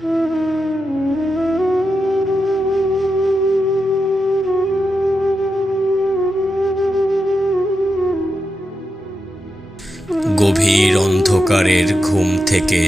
গভীর অন্ধকারের ঘুম থেকে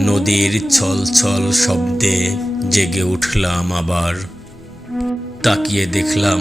নদীর ছলছল শব্দে জেগে উঠলাম আবার। তাকিয়ে দেখলাম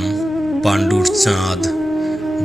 পাণ্ডুর চাঁদ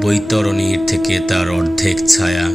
বৈতরণীর থেকে তার অর্ধেক ছায়া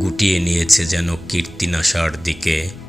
গুটিয়ে নিয়েছে যেন কীর্তিনাশার দিকে।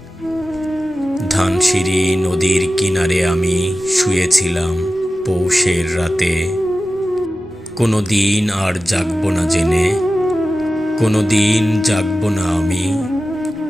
ধানসিঁড়ি নদীর কিনারে আমি শুয়েছিলাম পৌষের রাতে। কোনো দিন আর জাগব না জেনে কোনো দিন জাগব না আমি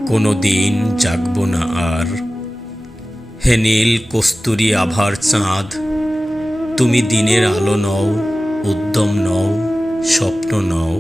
কোনো দিন জাগব না আর। হে নীল কস্তুরী আভার চাঁদ, তুমি দিনের আলো নও, উদ্যম নও, স্বপ্ন নও।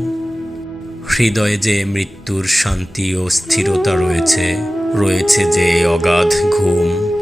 হৃদয়ে যে মৃত্যুর শান্তি ও স্থিরতা রয়েছে রয়েছে যে অগাধ ঘুম।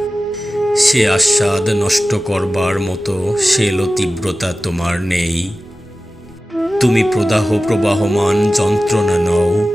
সে আস্বাদ নষ্ট করবার মতো শেলো তীব্রতা তোমার নেই। তুমি প্রদাহ প্রবাহমান যন্ত্রণা নও।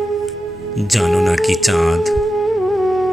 জানো না কি চাঁদ?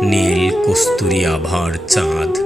নীল কস্তুরী আভার চাঁদ।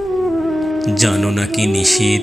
জানো না কি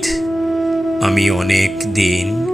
আমি অনেক দিন,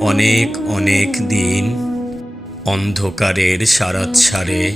অনেক অনেক দিন অন্ধকারের সারাৎসারে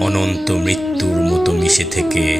অনন্ত মৃত্যুর মতো মিশে থেকে।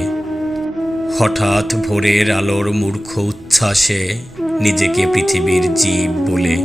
হঠাৎ ভোরের আলোর মূর্খ উচ্ছ্বাসে নিজেকে পৃথিবীর জীব বলে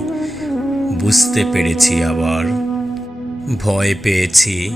বুঝতে পেরেছি আবার। ভয় পেয়েছি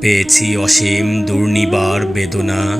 পেয়েছি অসীম দুর্নিবার বেদনা।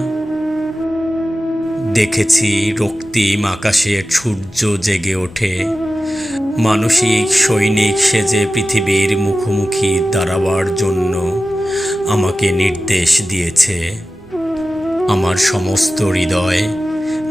দেখেছি রক্তিম আকাশে সূর্য জেগে ওঠে। মানসিক, সৈনিক সেজে পৃথিবীর মুখোমুখি দাঁড়াবার জন্য। আমাকে নির্দেশ দিয়েছে। আমার সমস্ত হৃদয়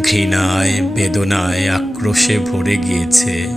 ঘৃণায়, বেদনায় আক্রোশে ভরে গিয়েছে।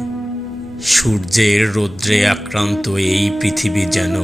সূর্যের রৌদ্রে আক্রান্ত এই পৃথিবী যেন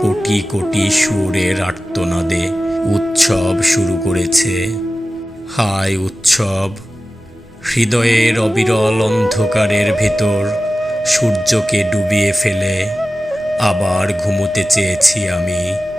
কোটি কোটি সুরের আর্তনাদে উৎসব শুরু করেছে। হায় উৎসব! হৃদয়ের অবিরল অন্ধকারের ভেতর সূর্যকে ডুবিয়ে ফেলে আবার ঘুমোতে চেয়েছি আমি।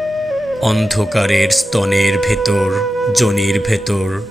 অন্ধকারের স্তনের ভেতর, জনির ভেতর,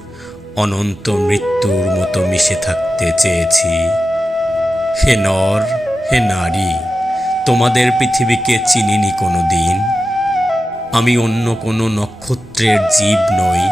অনন্ত মৃত্যুর মতো মিশে থাকতে চেয়েছি। হে নর, হে নারী, তোমাদের পৃথিবীকে চিনিনি কোনো দিন আমি অন্য কোনো নক্ষত্রের জীব নই,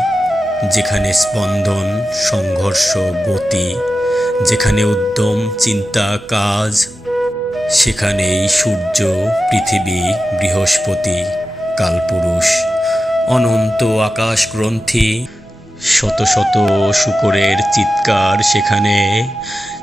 যেখানে স্পন্দন, সংঘর্ষ, গতি, যেখানে উদ্যম, চিন্তা, কাজ, সেখানেই সূর্য, পৃথিবী, বৃহস্পতি কালপুরুষ অনন্ত আকাশ গ্রন্থি শত শত শুকরের চিৎকার সেখানে,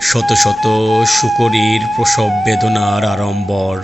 শত শত শুকরীর প্রসব বেদনার আড়ম্বর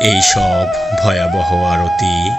এইসব ভয়াবহ আরতি।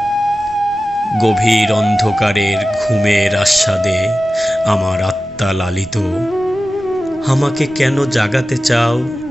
গভীর অন্ধকারের ঘুমের আস্বাদে আমার আত্মা লালিত। আমাকে কেন জাগাতে চাও?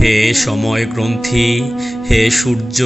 হে সময় গ্রন্থি, হে সূর্য,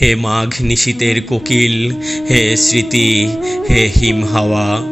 হে মাঘ নিশীতের কোকিল, হে স্মৃতি, হে হিম হাওয়া।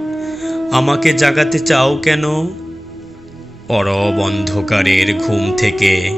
আমাকে জাগাতে চাও কেন? অরব অন্ধকারের ঘুম থেকে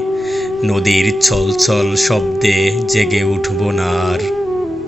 নদীর ছলছল শব্দে জেগে উঠব না আর।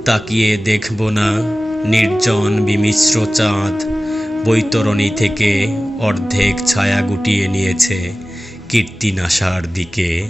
তাকিয়ে দেখব না নির্জন বিমিশ্র চাঁদ, বৈতরণী থেকে অর্ধেক ছায়া গুটিয়ে নিয়েছে। কীর্তিনাশার দিকে।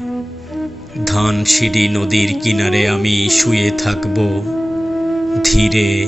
ধানসিঁড়ি নদীর কিনারে আমি শুয়ে থাকব। ধীরে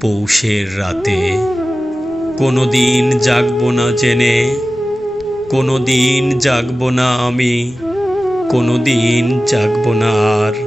পৌষের রাতে। কোনো দিন জাগব না জেনে কোনো দিন জাগব না আমি কোনো দিন জাগব না আর।